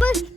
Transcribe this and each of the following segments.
ปึ๊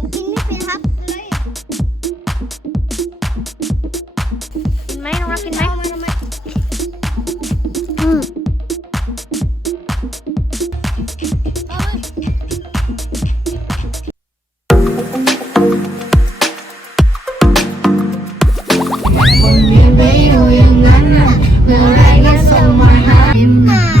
ห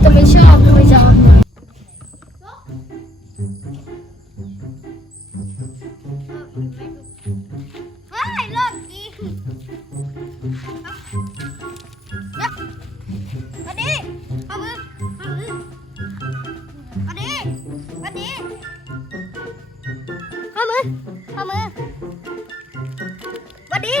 มาดิ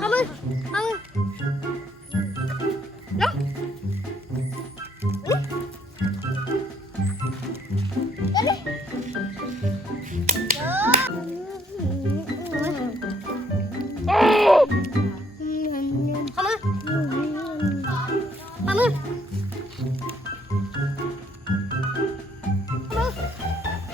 เอามื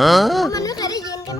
มันไม่เคยได้ยินกั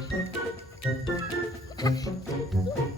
น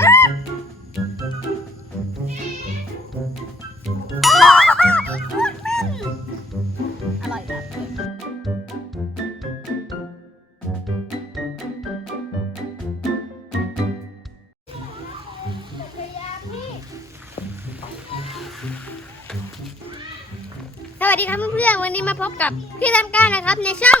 ดีครับเพื่อนๆวันนี้มาพบกับพี่ต้มก้านะครับ ในช่อง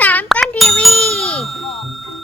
สามต้นทีวี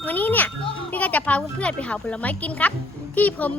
วันนี้เนี่ยพี่ก็จะพาเพื่อนๆไปหาผลไม้กินครับ ที่ผม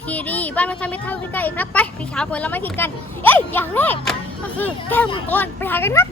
พีรีบ้านมาทำไม่เท่าใกล้ๆครับไปไปหาผลไม้กินกัน เอ้ยอย่างแรกก็คือแก้วมังกรไปหากันครับ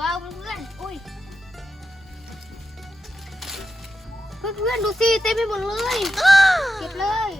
ว้าวเพื่อนๆอุ้ยเพื่อนๆดูสิเต็มไปหมดเลยเก็บเลย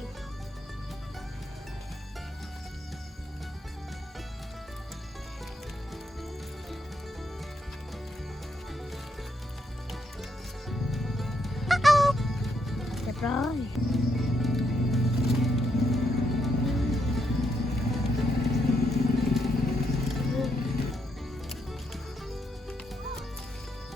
เรียบร้อย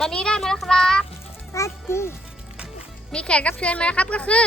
ตอนนี้ได้มาแล้วครับมีแขกรับเชิญมาแล้วครับก็คือ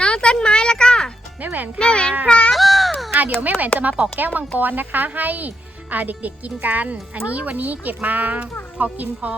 น้องต้นไม้แล้วก็แม่แหวนค่ะแม่แหวนครับอะเดี๋ยวแม่แหวนจะมาปอกแก้วมังกรนะคะ ให้อ่าเด็กๆกินกัน อันนี้วันนี้เก็บมาพอกินพอ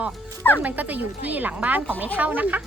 ต้นมันก็จะอยู่ที่หลังบ้านของแม่เท่านะคะ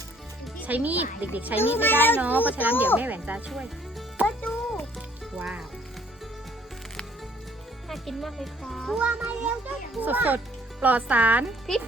ใช้มีดเด็ก ๆ ใช้มีดไม่ได้เนาะเพราะฉะนั้นเดี๋ยวแม่แหวนจะช่วยประตูว้าวน่ากินมากเลยค่ะทัวมาเร็วเจ้าทัวสดๆ ปลอดสารพิษ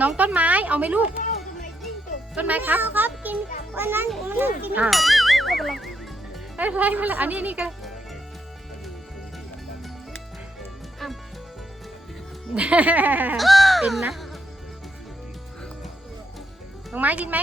น้องต้นไม้เอาไหมลูก ต้นไม้ครับเอาครับ กินวันนั้นหนูไม่ได้กินอ่าไม่เป็นไรไม่เป็นไรไม่เป็นไรอันนี้นี่ก็อ้าวเป็นนะน้องไม้กินไหม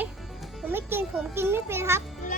ผมไม่กินผมกินไม่เป็นครับ ไ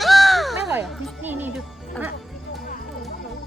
ม่อร่อยเหรอนี่นี่ดูอะ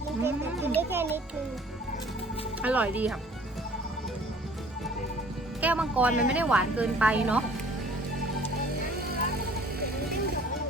ผมกินแต่กินได้แค่นิดนึงอร่อยดีครับ แก้วมังกรมันไม่ได้หวานเกินไปเนาะ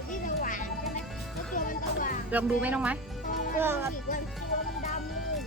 ที่สว่างใช่ไหมแล้วตัวมันสว่างลองดูไหมน้องไม้ตัวมันดำเลย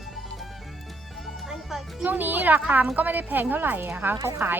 ช่วงนี้ราคามันก็ไม่ได้แพงเท่าไหร่อะคะเขาขาย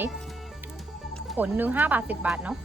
ผลหนึ่งห้าบาทสิบบาทเนาะ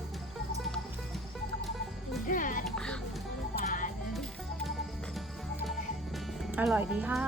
อร่อยดีค่ะ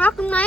รักคุณไหม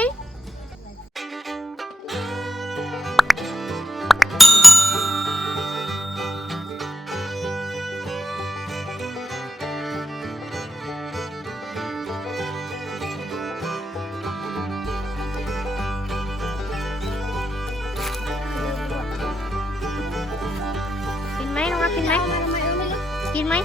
กินไหม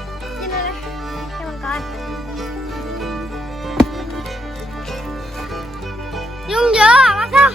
กินอะไรแค่มังกรยุงเยอะอะมาเข้า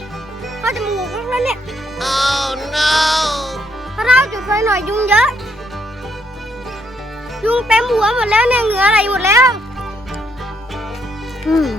เข้าจมูกแล้วเนี่ย oh no ถ้าเราจุดไฟหน่อยยุงเยอะ ยุงเต็มหัวหมดแล้วเนี่ยเหงื่ออะไรหมดแล้วอืม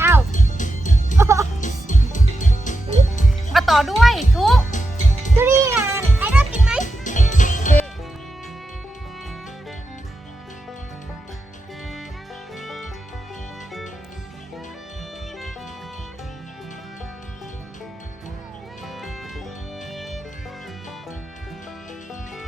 อ้าวมาต่อด้วยทุดูนี่อะไอ้เรากินไห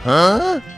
เ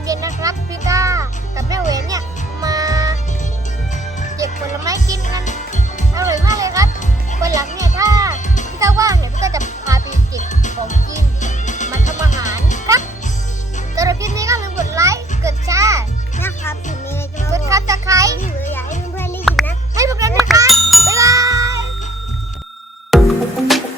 ยากาศยามเย็นนะครับพี่ต้ากับแม่เวนเนี่ย